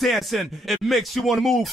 dancing. It makes you wanna move.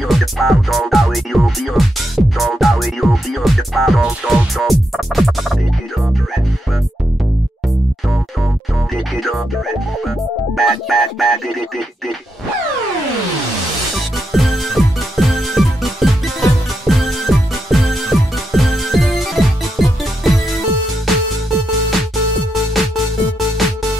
Feel the pound, solta when you feel, solta when you feel the pound, sol, sol, sol. Pick it up, ref. Sol, sol, sol. Pick it up, ref. Bad, bad, bad, did it, it, did it.